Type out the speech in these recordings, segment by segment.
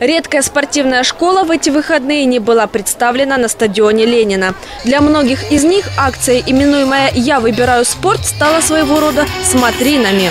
Редкая спортивная школа в эти выходные не была представлена на стадионе Ленина. Для многих из них акция, именуемая «Я выбираю спорт», стала своего рода смотринами.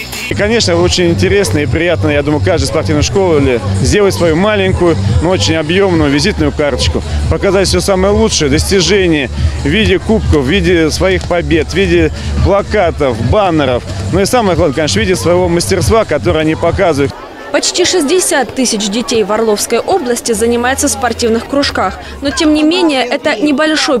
И, конечно, очень интересно и приятно, я думаю, каждой спортивной школе сделать свою маленькую, но очень объемную визитную карточку. Показать все самое лучшее, достижения в виде кубков, в виде своих побед, в виде плакатов, баннеров. Ну и самое главное, конечно, в виде своего мастерства, которое они показывают. Почти 60 тысяч детей в Орловской области занимаются в спортивных кружках. Но, тем не менее, это небольшой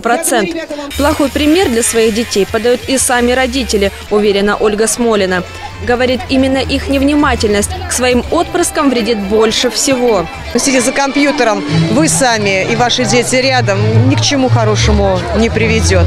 процент. Плохой пример для своих детей подают и сами родители, уверена Ольга Смолина. Говорит, именно их невнимательность к своим отпрыскам вредит больше всего. Сидя за компьютером, вы сами и ваши дети рядом ни к чему хорошему не приведет.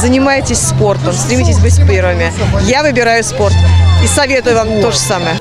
Занимайтесь спортом, стремитесь быть первыми. Я выбираю спорт и советую вам то же самое.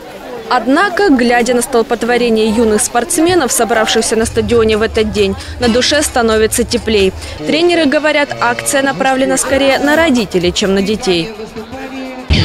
Однако, глядя на столпотворение юных спортсменов, собравшихся на стадионе в этот день, на душе становится теплей. Тренеры говорят, акция направлена скорее на родителей, чем на детей.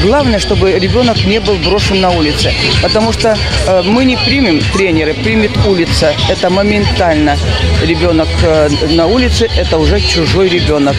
Главное, чтобы ребенок не был брошен на улице, потому что э, мы не примем тренеры, примет улица. Это моментально. Ребенок э, на улице – это уже чужой ребенок.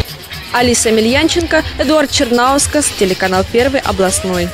Алиса Мельянченко, Эдуард Чернаускас, телеканал «Первый областной».